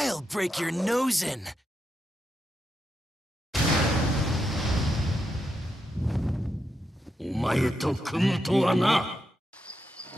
I'll break your nose in.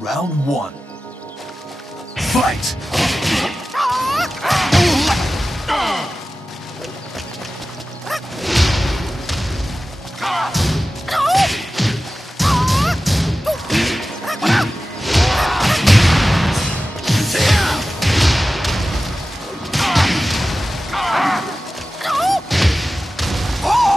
Round one. Fight!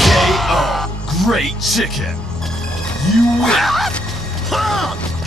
KO. Great chicken. You win.